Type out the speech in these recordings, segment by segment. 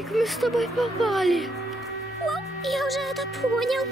Ярик, мы с тобой попали. О, я уже это понял.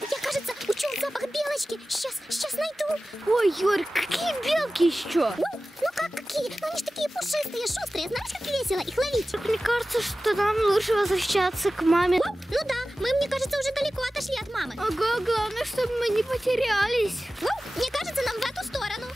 Я, кажется, учел запах белочки. Сейчас, сейчас найду. Ой, Ярик, какие белки еще? Ну, ну как какие? Ну они ж такие пушистые, шустрые. Знаешь, как весело их ловить? Мне кажется, что нам лучше возвращаться к маме. О, ну да, мы, мне кажется, уже далеко отошли от мамы. Ага, главное, чтобы мы не потерялись. Ну, мне кажется, нам в эту сторону.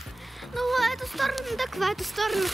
Ну, в эту сторону, так в эту сторону.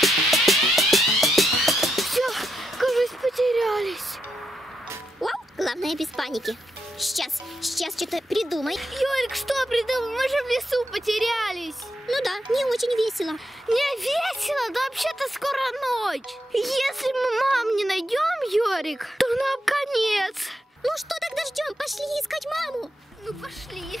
Главное без паники. Сейчас, сейчас что-то придумай. Ярик, что придумал? Мы же в лесу потерялись. Ну да, не очень весело. Не весело, да вообще-то скоро ночь. Если мы мам не найдем, Ярик, то нам конец. Ну что тогда ждем? Пошли искать маму. Ну пошли.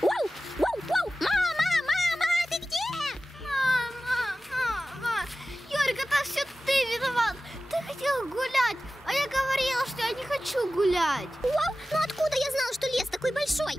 Вау, вау, вау, мама, мама, ты где? Мама, мама. Ярик, это все ты виноват. Ты хотел гулять, а я говорила, что я не хочу гулять. Вау, ну откуда я знала, что лес такой большой?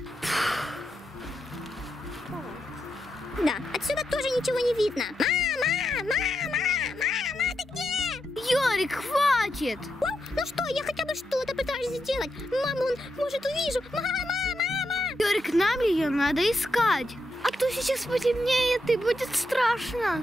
Да, отсюда тоже ничего не видно. Мама, мама, мама, ты где? Ярик, хватит. Вау, ну что, я хотя бы что-то пытаюсь сделать. Маму, он, может, увижу. Мама, мама. Ярик, нам ее надо искать. А то сейчас потемнеет и будет страшно.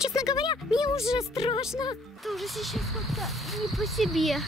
Честно говоря, мне уже страшно. Тоже сейчас как-то не по себе.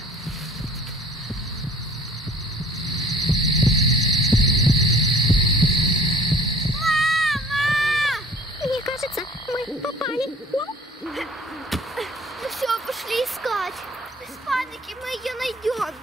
Мама! Мне кажется, мы попали. Ну все, пошли искать. Без паники мы ее найдем.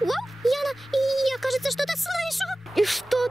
Вау, Яна, я, кажется, что-то слышу.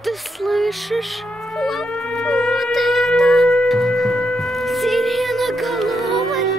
Ты слышишь? Вау, вот это. Сиреноголовый.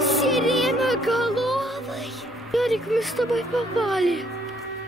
Сиреноголовый. Ярик, мы с тобой попали.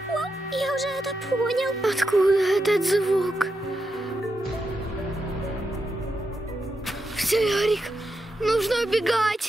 Вау, я уже это понял. Откуда этот звук? Все, Ярик, нужно убегать.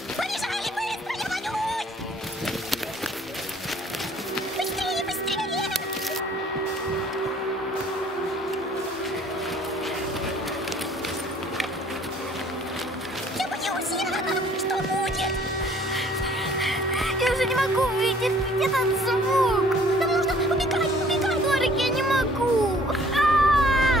Не могу увидеть этот звук. Нам нужно убегать, убегать! Ярик, я не могу. А!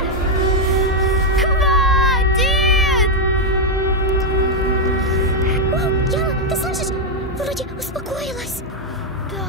Хватит! Вау, Яна, ты слышишь? Вроде успокоилась. Да,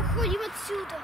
уходим отсюда.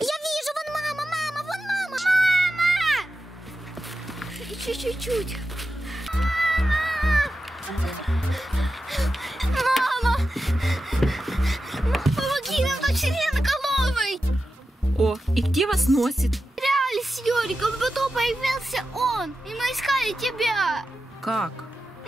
Я вижу, вон мама, мама, вон мама! Мама! Чуть-чуть. О, и где вас носит? Реально с Юриком, потом появился он, и мы искали тебя. Как?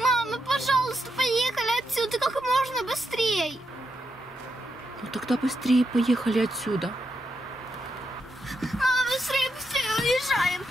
Мама, пожалуйста, поехали отсюда как можно быстрее. Ну тогда быстрее поехали отсюда. Мама, быстрее, быстрее уезжаем.